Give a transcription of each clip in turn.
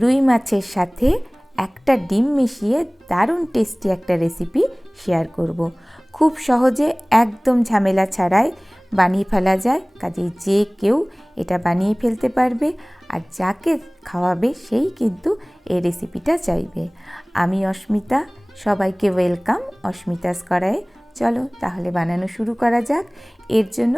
রুই মাছের সাথে একটা ডিম মিশিয়ে দারুণ টেস্টি একটা রেসিপি শেয়ার করব। খুব সহজে একদম ঝামেলা ছাড়াই বানিয়ে ফেলা যায়। কাজেই যে কেউ এটা বানিয়ে ফেলতে পারবে আর যাকে খাওয়াবে সেই কিন্তু এই রেসিপিটা চাইবে। আমি অস্মিতা, সবাইকে ওয়েলকাম অস্মিতাস করায় চলো তাহলে বানানো শুরু করা যাক। এর জন্য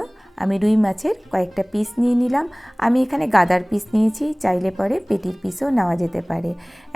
আমি রুই মাছের কয়েকটা পিস নিয়ে নিলাম। আমি এখানে গাদার পিস নিয়েছি, চাইলে পরে পেটির পিসও নেওয়া যেতে পারে।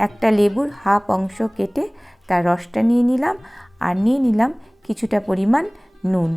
একটা লেবুর হাফ অংশ কেটে তার রসটা নিয়ে নিলাম আর নিয়ে নিলাম কিছুটা পরিমাণ নুন।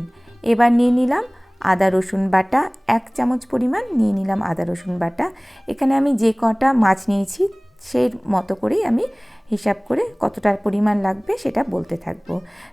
এবার নিয়ে নিলাম আদা, রসুন বাটা, এক চামচ পরিমাণ নিয়ে নিলাম আদা, রসুন বাটা। এখানে আমি যে কটা মাছ নিয়েছি, সেই মতো করেই আমি হিসাব করে কতটার পরিমাণ লাগবে সেটা বলতে থাকব।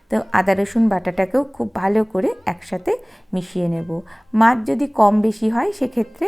তো আদা, রসুন বাটাটাকেও খুব ভালো করে একসাথে মিশিয়ে নেব। মাছ যদি কম বেশি হয় সেক্ষেত্রে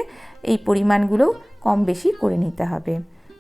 এই পরিমাণগুলোও কম বেশি করে নিতে হবে।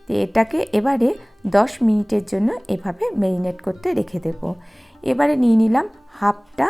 তো এটাকে এবারে দশ মিনিটের জন্য এভাবে ম্যারিনেট করতে রেখে দেব। এবারে নিয়ে নিলাম হাফটা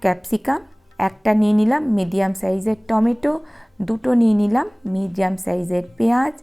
ক্যাপসিকাম, একটা নিয়ে নিলাম মিডিয়াম সাইজের টমেটো, দুটো নিয়ে নিলাম মিডিয়াম সাইজের পেঁয়াজ,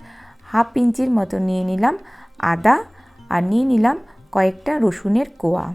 হাফ ইঞ্চির মতো নিয়ে নিলাম আদা আর নিয়ে নিলাম কয়েকটা রসুনের কোয়া।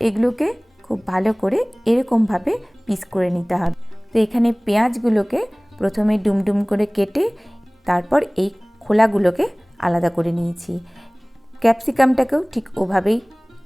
এগুলোকে খুব ভালো করে এরকমভাবে পিস করে নিতে হবে। তো এখানে পেঁয়াজগুলোকে প্রথমে ডুমডুম করে কেটে তারপর এই খোলাগুলোকে আলাদা করে নিয়েছি। ক্যাপসিকামটাকেও ঠিক ওভাবেই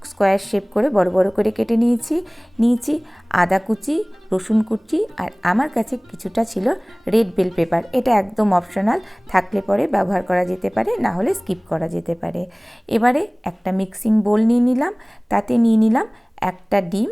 স্কোয়ার শেপ করে বড় বড় করে কেটে নিয়েছি। নিয়েছি আদা কুচি, রসুন কুচি আর আমার কাছে কিছুটা ছিল রেড বেল পেপার এটা একদম অপশনাল থাকলে পরে ব্যবহার করা যেতে পারে, না হলে স্কিপ করা যেতে পারে। এবারে একটা মিক্সিং বোল নিয়ে নিলাম, তাতে নিয়ে নিলাম একটা ডিম,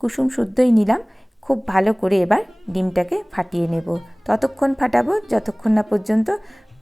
কুসুম শুদ্ধই নিলাম। খুব ভালো করে এবার ডিমটাকে ফাটিয়ে নেব। ততক্ষণ ফাটাবো, যতক্ষণ না পর্যন্ত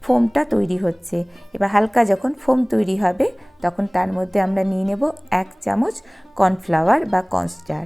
ফোমটা তৈরি হচ্ছে। এবার হালকা যখন ফোম তৈরি হবে, তখন তার মধ্যে আমরা নিয়ে নেব এক চামচ কর্নফ্লাওয়ার বা কর্নস্টার।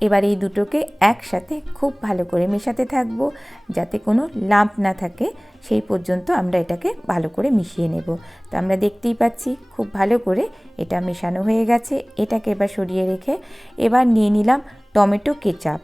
এবার এই দুটোকে একসাথে খুব ভালো করে মেশাতে থাকব, যাতে কোনো লাম্প না থাকে। সেই পর্যন্ত আমরা এটাকে ভালো করে মিশিয়ে নেব। তো আমরা দেখতেই পাচ্ছি খুব ভালো করে এটা মেশানো হয়ে গেছে। এটাকে এবার সরিয়ে রেখে এবার নিয়ে নিলাম টমেটো কেচাপ।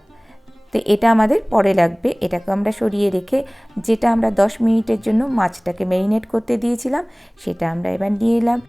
তো এটা আমাদের পরে লাগবে। এটাকে আমরা সরিয়ে রেখে যেটা আমরা দশ মিনিটের জন্য মাছটাকে ম্যারিনেট করতে দিয়েছিলাম, সেটা আমরা এবার নিয়ে এলাম।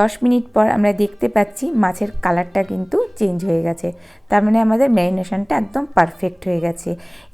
দশ মিনিট পর আমরা দেখতে পাচ্ছি মাছের কালারটা কিন্তু চেঞ্জ হয়ে গেছে। তার মানে আমাদের ম্যারিনেশনটা একদম পারফেক্ট হয়ে গেছে।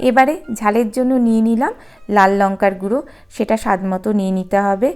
এবারে ঝালের জন্য নিয়ে নিলাম লাল লঙ্কার গুঁড়ো, সেটা স্বাদ মতো নিয়ে নিতে হবে।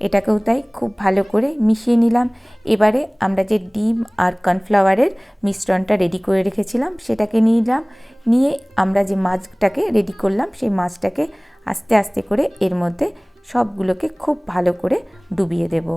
এটাকেও তাই খুব ভালো করে মিশিয়ে নিলাম। এবারে আমরা যে ডিম আর কর্নফ্লাওয়ারের মিশ্রণটা রেডি করে রেখেছিলাম, সেটাকে নিলাম। নিয়ে আমরা যে মাছটাকে রেডি করলাম, সেই মাছটাকে আস্তে আস্তে করে এর মধ্যে সবগুলোকে খুব ভালো করে ডুবিয়ে দেব।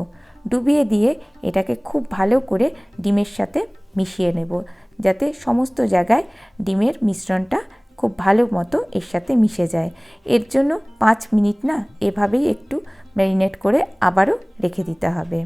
ডুবিয়ে দিয়ে এটাকে খুব ভালো করে ডিমের সাথে মিশিয়ে নেব, যাতে সমস্ত জায়গায় ডিমের মিশ্রণটা খুব ভালো মতো এর সাথে মিশে যায়। এর জন্য পাঁচ মিনিট না এভাবেই একটু ম্যারিনেট করে আবারও রেখে দিতে হবে।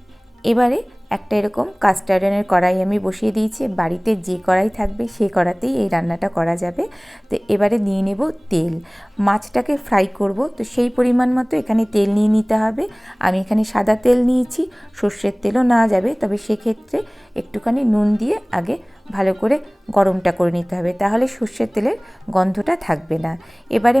এবারে একটা এরকম কাস্টার্ডনের কড়াই আমি বসিয়ে দিয়েছি। বাড়িতে যে কড়াই থাকবে সেই কড়াতেই এই রান্নাটা করা যাবে। তো এবারে নিয়ে নেব তেল। মাছটাকে ফ্রাই করব। তো সেই পরিমাণ মতো এখানে তেল নিয়ে নিতে হবে। আমি এখানে সাদা তেল নিয়েছি। সর্ষের তেলও না যাবে। তবে সেক্ষেত্রে একটুখানি নুন দিয়ে আগে ভালো করে গরমটা করে নিতে হবে। তাহলে সর্ষের তেলের গন্ধটা থাকবে না। এবারে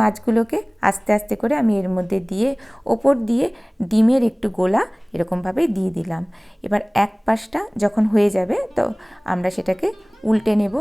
মাছগুলোকে আস্তে আস্তে করে আমি এর মধ্যে দিয়ে, ওপর দিয়ে ডিমের একটু গোলা এরকমভাবে দিয়ে দিলাম। এবার এক পাশটা যখন হয়ে যাবে তো আমরা সেটাকে উল্টে নেব।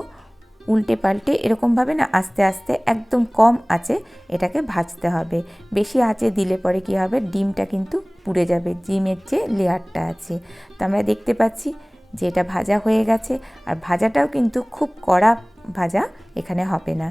উল্টে পাল্টে এরকমভাবে না আস্তে আস্তে একদম কম আঁচে এটাকে ভাজতে হবে। বেশি আঁচে দিলে পরে কী হবে? ডিমটা কিন্তু পুড়ে যাবে। ডিমের যে লেয়ারটা আছে। তো আমরা দেখতে পাচ্ছি যে এটা ভাজা হয়ে গেছে, আর ভাজাটাও কিন্তু খুব কড়া ভাজা এখানে হবে না।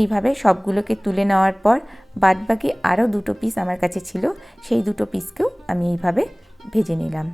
এইভাবে সবগুলোকে তুলে নেওয়ার পর বাদবাকি আরও দুটো পিস আমার কাছে ছিল, সেই দুটো পিসকেও আমি এইভাবে ভেজে নিলাম।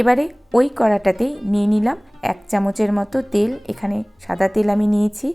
এবারে ওই কড়াটাতেই নিয়ে নিলাম এক চামচের মতো তেল, এখানে সাদা তেল আমি নিয়েছি।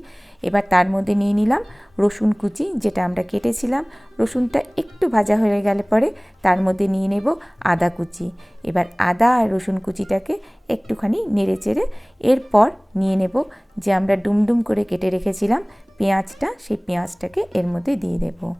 এবার তার মধ্যে নিয়ে নিলাম রসুন কুচি, যেটা আমরা কেটেছিলাম। রসুনটা একটু ভাজা হয়ে গেলে পরে তার মধ্যে নিয়ে নেব আদা কুচি। এবার আদা আর রসুন কুচিটাকে একটুখানি নেড়ে চেড়ে এরপর নিয়ে নেব যে আমরা ডুমডুম করে কেটে রেখেছিলাম পেঁয়াজটা, সেই পেঁয়াজটাকে এর মধ্যে দিয়ে দেব।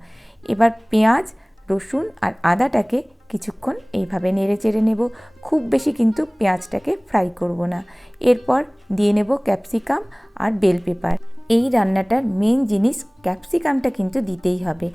এবার পেঁয়াজ, রসুন আর আদাটাকে কিছুক্ষণ এইভাবে নেড়ে চেড়ে নেব। খুব বেশি কিন্তু পেঁয়াজটাকে ফ্রাই করব না। এরপর দিয়ে নেব ক্যাপসিকাম আর বেল পেপার। এই রান্নাটার মেন জিনিস ক্যাপসিকামটা কিন্তু দিতেই হবে।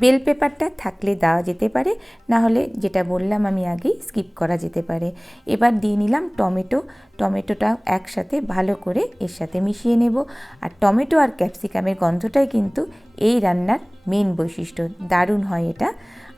বেল পেপারটা থাকলে দেওয়া যেতে পারে, না হলে যেটা বললাম আমি আগেই স্কিপ করা যেতে পারে। এবার দিয়ে নিলাম টমেটো, টমেটোটা একসাথে ভালো করে এর সাথে মিশিয়ে নেব। আর টমেটো আর ক্যাপসিকামের গন্ধটাই কিন্তু এই রান্নার মেন বৈশিষ্ট্য, দারুণ হয় এটা।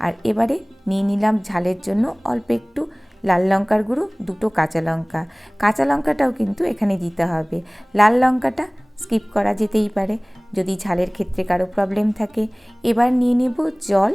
আর এবারে নিয়ে নিলাম ঝালের জন্য অল্প একটু লাল লঙ্কার গুঁড়ো, দুটো কাঁচা লঙ্কা। কাঁচা লঙ্কাটাও কিন্তু এখানে দিতে হবে। লাল লঙ্কাটা স্কিপ করা যেতেই পারে। যদি ঝালের ক্ষেত্রে কারও প্রবলেম থাকে, এবার নিয়ে নেব জল।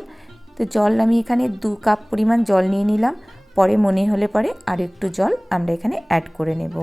তো জল আমি এখানে দু কাপ পরিমাণ জল নিয়ে নিলাম। পরে মনে হলে পরে আর একটু জল আমরা এখানে অ্যাড করে নেব।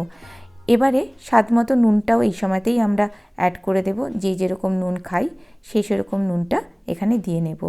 এবারে স্বাদ মতো নুনটাও এই সময়তেই আমরা অ্যাড করে দেব। যে যেরকম নুন খাই সেই সেরকম নুনটা এখানে দিয়ে নেব।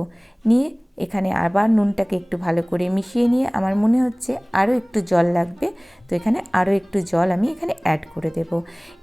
নিয়ে এখানে আবার নুনটাকে একটু ভালো করে মিশিয়ে নিয়ে আমার মনে হচ্ছে আরও একটু জল লাগবে, তো এখানে আরও একটু জল আমি এখানে অ্যাড করে দেব।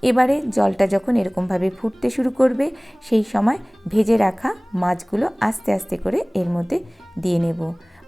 এবারে জলটা যখন এরকমভাবে ফুটতে শুরু করবে, সেই সময় ভেজে রাখা মাছগুলো আস্তে আস্তে করে এর মধ্যে দিয়ে নেব।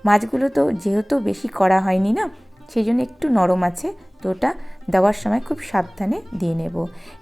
মাছগুলো তো যেহেতু বেশি করা হয়নি না সেই জন্য একটু নরম আছে, তো ওটা দেওয়ার সময় খুব সাবধানে দিয়ে নেব।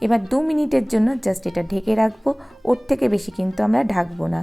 এবার দু মিনিটের জন্য জাস্ট এটা ঢেকে রাখব, ওর থেকে বেশি কিন্তু আমরা ঢাকবো না।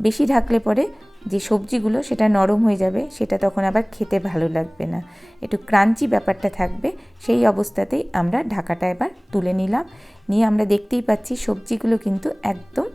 বেশি ঢাকলে পরে যে সবজিগুলো সেটা নরম হয়ে যাবে, সেটা তখন আবার খেতে ভালো লাগবে না। একটু ক্রাঞ্চি ব্যাপারটা থাকবে, সেই অবস্থাতেই আমরা ঢাকাটা এবার তুলে নিলাম। নিয়ে আমরা দেখতেই পাচ্ছি সবজিগুলো কিন্তু একদম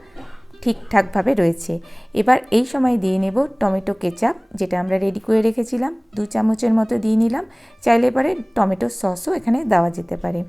ঠিকঠাকভাবে রয়েছে। এবার এই সময় দিয়ে নেব টমেটো কেচাপ, যেটা আমরা রেডি করে রেখেছিলাম। দু চামচের মতো দিয়ে নিলাম। চাইলে পরে টমেটো সসও এখানে দেওয়া যেতে পারে।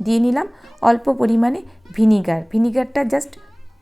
দিয়ে নিলাম অল্প পরিমাণে ভিনিগার। ভিনিগারটা জাস্ট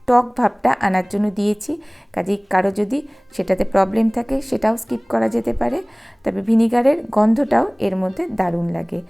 টক ভাবটা আনার জন্য দিয়েছি। কাজেই কারও যদি সেটাতে প্রবলেম থাকে সেটাও স্কিপ করা যেতে পারে। তবে ভিনিগারের গন্ধটাও এর মধ্যে দারুণ লাগে।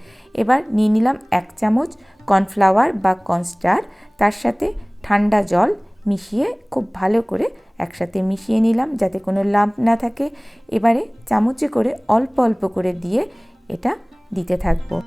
এবার নিয়ে নিলাম এক চামচ কর্নফ্লাওয়ার বা কর্নস্টার তার সাথে ঠান্ডা জল মিশিয়ে খুব ভালো করে একসাথে মিশিয়ে নিলাম যাতে কোনো লাম্প না থাকে। এবারে চামচে করে অল্প অল্প করে দিয়ে এটা দিতে থাকব।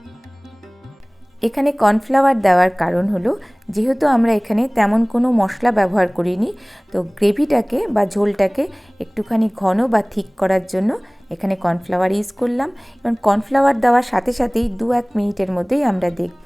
এখানে কর্নফ্লাওয়ার দেওয়ার কারণ হলো, যেহেতু আমরা এখানে তেমন কোনো মশলা ব্যবহার করিনি, তো গ্রেভিটাকে বা ঝোলটাকে একটুখানি ঘন বা ঠিক করার জন্য এখানে কর্নফ্লাওয়ার ইউজ করলাম এবং কর্নফ্লাওয়ার দেওয়ার সাথে সাথেই দু এক মিনিটের মধ্যেই আমরা দেখব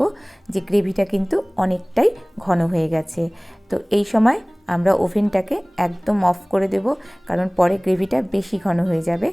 যে গ্রেভিটা কিন্তু অনেকটাই ঘন হয়ে গেছে। তো এই সময় আমরা ওভেনটাকে একদম অফ করে দেব কারণ পরে গ্রেভিটা বেশি ঘন হয়ে যাবে।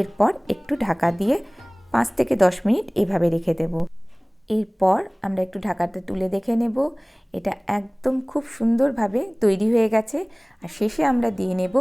এরপর একটু ঢাকা দিয়ে পাঁচ থেকে দশ মিনিট এভাবে রেখে দেবো। এরপর আমরা একটু ঢাকাটা তুলে দেখে নেব। এটা একদম খুব সুন্দরভাবে তৈরি হয়ে গেছে। আর শেষে আমরা দিয়ে নেব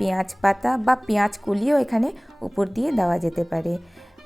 পেঁয়াজ পাতা বা পেঁয়াজ কলিও এখানে উপর দিয়ে দেওয়া যেতে পারে।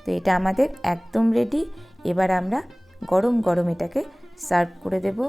তো এটা আমাদের একদম রেডি এবার আমরা গরম গরম এটাকে সার্ভ করে দেব।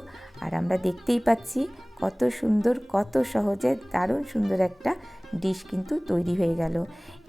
আর আমরা দেখতেই পাচ্ছি কত সুন্দর, কত সহজে দারুণ সুন্দর একটা ডিশ কিন্তু তৈরি হয়ে গেল।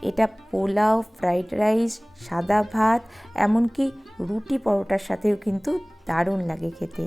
এটা পোলাও ফ্রাইড রাইস সাদা ভাত, এমনকি রুটি পরোটার সাথেও কিন্তু দারুণ লাগে খেতে।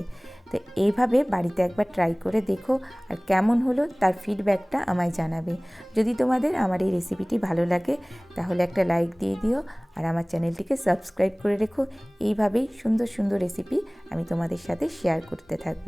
তো এইভাবে বাড়িতে একবার ট্রাই করে দেখো আর কেমন হলো তার ফিডব্যাকটা আমায় জানাবে। যদি তোমাদের আমার এই রেসিপিটি ভালো লাগে, তাহলে একটা লাইক দিয়ে দিও আর আমার চ্যানেলটিকে সাবস্ক্রাইব করে রেখো। এইভাবেই সুন্দর সুন্দর রেসিপি আমি তোমাদের সাথে শেয়ার করতে থাকব।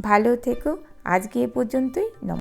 ভালো থেকো, আজকে এ পর্যন্তই, নম